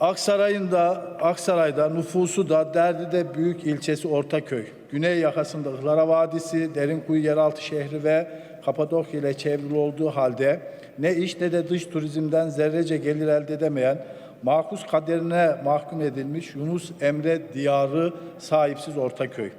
Aksaray'ın da Aksaray'da nüfusu da derdi de büyük ilçesi Ortaköy. Güney yakasında Ihlara Vadisi, Derinkuyu yeraltı şehri ve Kapadokya ile çevrili olduğu halde ne iç ne de dış turizmden zerrece gelir elde edemeyen makus kaderine mahkum edilmiş Yunus Emre diyarı sahipsiz Ortaköy.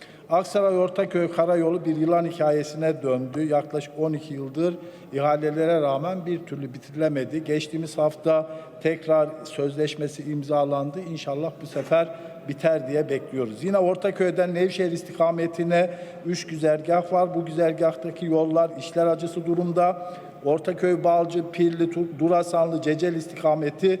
Aksaray Ortaköy Karayolu bir yılan hikayesine döndü. Yaklaşık 12 yıldır ihalelere rağmen bir türlü bitirilemedi. Geçtiğimiz hafta tekrar sözleşmesi imzalandı. İnşallah bu sefer biter diye bekliyoruz. Yine Ortaköy'den Nevşehir istikametine 3 güzergah var. Bu güzergahtaki yollar işler acısı durumda. Ortaköy, Balcı, Pirli, Durasanlı, Cecel istikameti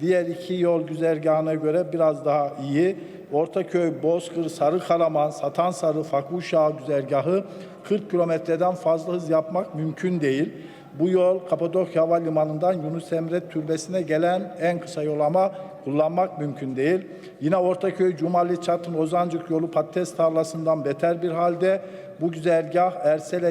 diğer iki yol güzergahına göre biraz daha iyi. Ortaköy, Bozkır, Sarıkaraman, Satansarı, Fakuşağı güzergahı 40 kilometreden fazla hız yapmak mümkün değil. Bu yol Kapadokya Havalimanı'ndan Yunus Emre Türbesi'ne gelen en kısa yol ama kullanmak mümkün değil. Yine Ortaköy, Cumali, Çatın, Ozancık yolu patates tarlasından beter bir halde. Bu güzergah Ersele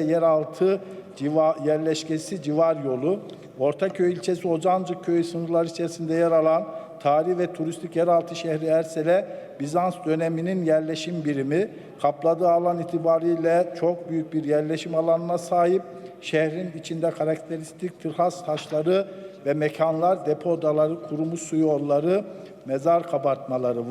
yeraltı civa, yerleşkesi civar yolu. Ortaköy ilçesi Ozancık köyü sınırları içerisinde yer alan tarihi ve turistik yeraltı şehri Ersele, Bizans döneminin yerleşim birimi, kapladığı alan itibariyle çok büyük bir yerleşim alanına sahip, şehrin içinde karakteristik tırhas taşları ve mekanlar, depo odaları, kurumuş su yolları, mezar kabartmaları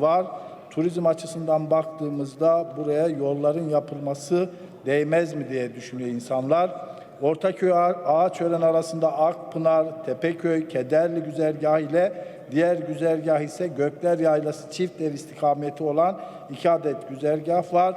var. Turizm açısından baktığımızda buraya yolların yapılması değmez mi diye düşünüyor insanlar. Ortaköy Ağaçören arasında Akpınar, Tepeköy, Kederli güzergahı ile diğer güzergah ise Gökler Yaylası çift ev istikameti olan iki adet güzergah var.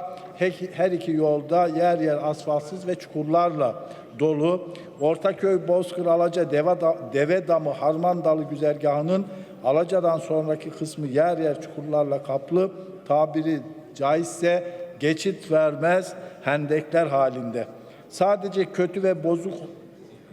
Her- iki yolda yer yer asfaltsız ve çukurlarla dolu. Ortaköy, Bozkır, Alaca, Deve Damı, Harman Dalı güzergahının Alaca'dan sonraki kısmı yer yer çukurlarla kaplı. Tabiri caizse geçit vermez hendekler halinde. Sadece kötü ve bozuk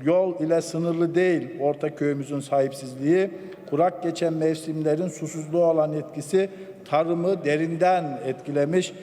yol ile sınırlı değil orta köyümüzün sahipsizliği. Kurak geçen mevsimlerin susuzluğa olan etkisi tarımı derinden etkilemiş.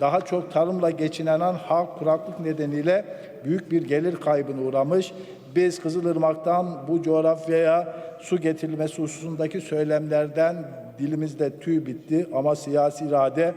Daha çok tarımla geçinen halk kuraklık nedeniyle büyük bir gelir kaybına uğramış. Biz Kızılırmak'tan bu coğrafyaya su getirilmesi hususundaki söylemlerden dilimizde tüy bitti ama siyasi irade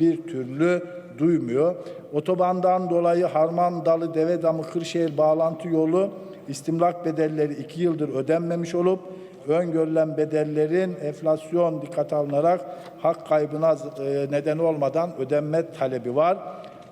bir türlü duymuyor. Otobandan dolayı Harman Dalı Deve Damı Kırşehir bağlantı yolu istimlak bedelleri iki yıldır ödenmemiş olup öngörülen bedellerin enflasyon dikkate alınarak hak kaybına e, neden olmadan ödenme talebi var.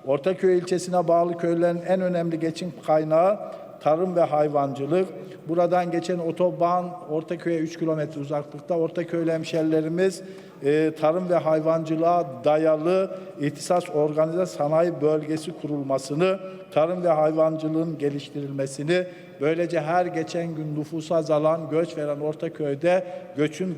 Ortaköy ilçesine bağlı köylerin en önemli geçim kaynağı tarım ve hayvancılık. Buradan geçen otoban Ortaköy'e 3 kilometre uzaklıkta. Ortaköy'lü hemşerilerimiz e, tarım ve hayvancılığa dayalı ihtisas organize sanayi bölgesi kurulmasını, tarım ve hayvancılığın geliştirilmesini, böylece her geçen gün nüfusu azalan, göç veren Ortaköy'de göçün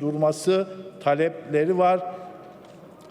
durması talepleri var.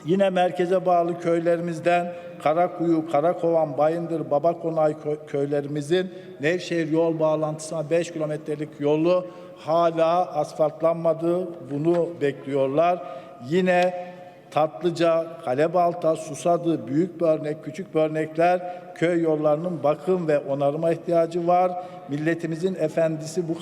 Yine merkeze bağlı köylerimizden Karakuyu, Karakovan, Bayındır, Babakonay kö- köylerimizin Nevşehir yol bağlantısına 5 kilometrelik yolu hala asfaltlanmadı. Bunu bekliyorlar. Yine Tatlıca, Kalebalta, Susadı, büyük bir örnek, küçük bir örnekler köy yollarının bakım ve onarıma ihtiyacı var. Milletimizin efendisi bu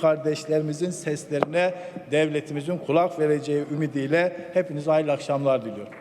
kardeşlerimizin seslerine devletimizin kulak vereceği ümidiyle hepinize hayırlı akşamlar diliyorum.